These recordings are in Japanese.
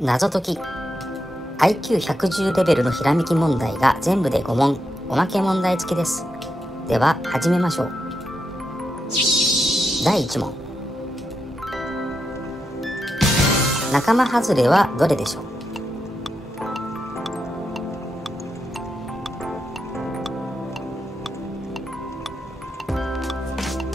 謎解き。IQ110 レベルのひらめき問題が全部で5問。おまけ問題付きです。では始めましょう。第1問。仲間外れはどれでしょう？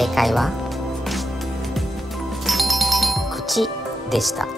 正解は？口でした。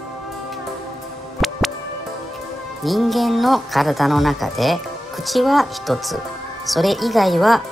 人間の体の中で口は1つ。それ以外は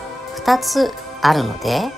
2つあるので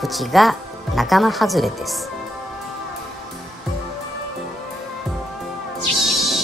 口が仲間外れです。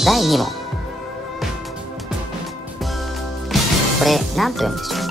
第2問。これ何と読むでしょう？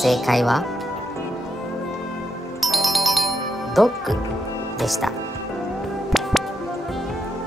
正解は？ドッグでした。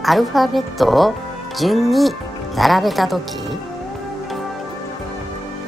アルファベットを順に並べた時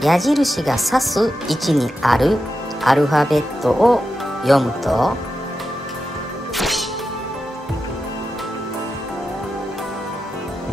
矢印が指す位置にあるアルファベットを読むと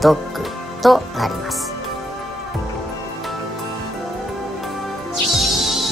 ドッグとなります。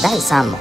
第3問。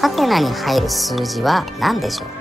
ハテナに入る数字は何でしょう？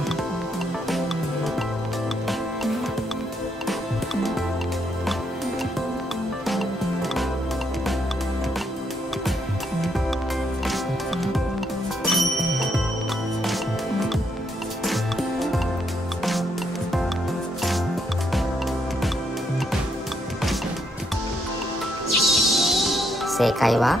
正解は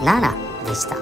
？7でした。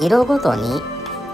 色ごとに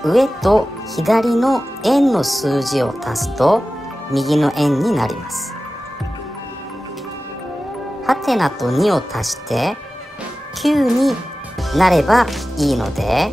上と左の円の数字を足すと右の円になります。ハテナと2を足して9になればいいので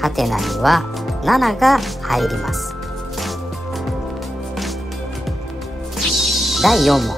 ハテナには7が入ります。第4問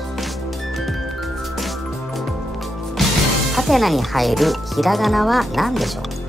ハテナに入るひらがなは何でしょう？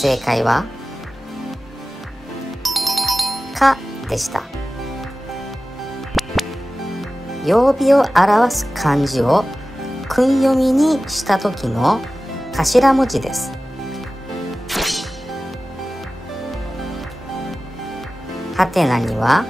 正解は「か」でした。曜日を表す漢字を訓読みにした時の頭文字です。はてなには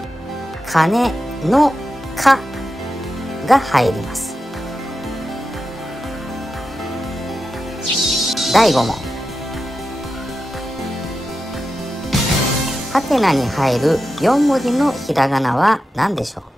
金の「か」が入ります。第5問。ハテナに入る4文字のひらがなは何でしょう？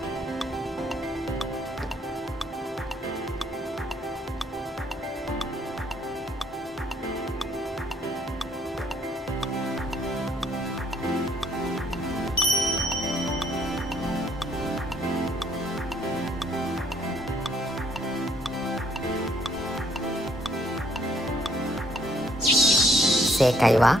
正解は？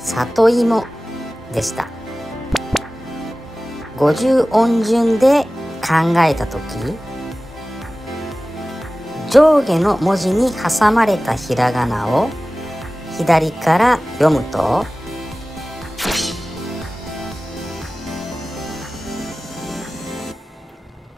里芋でした。50音順で考えた時上下の文字に挟まれたひらがなを左から読むと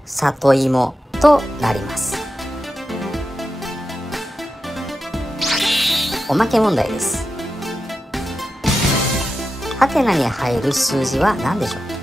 里芋となります。おまけ問題です。はてなに入る数字は何でしょう？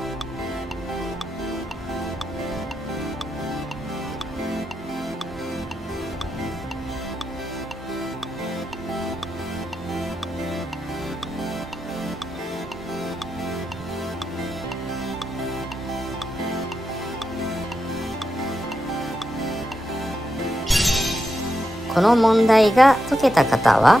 この問題が解けた方は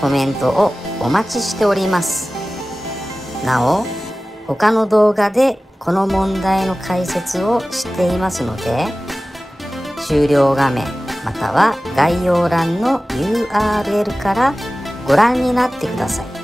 コメントをお待ちしております。なお他の動画でこの問題の解説をしていますので終了画面または概要欄の URL からご覧になってください。